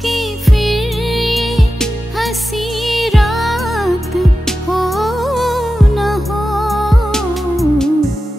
की फिर हो न हो।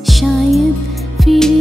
शायद फिर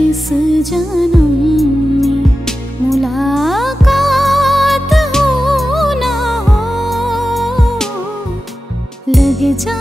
मुलाकात हो न हो। लग जा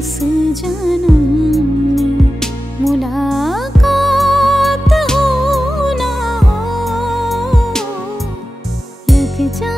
इस जन्म में मुलाकात हो लग जा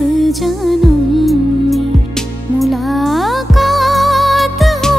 जन्म में मुलाकात हो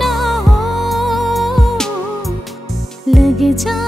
ना हो लग जा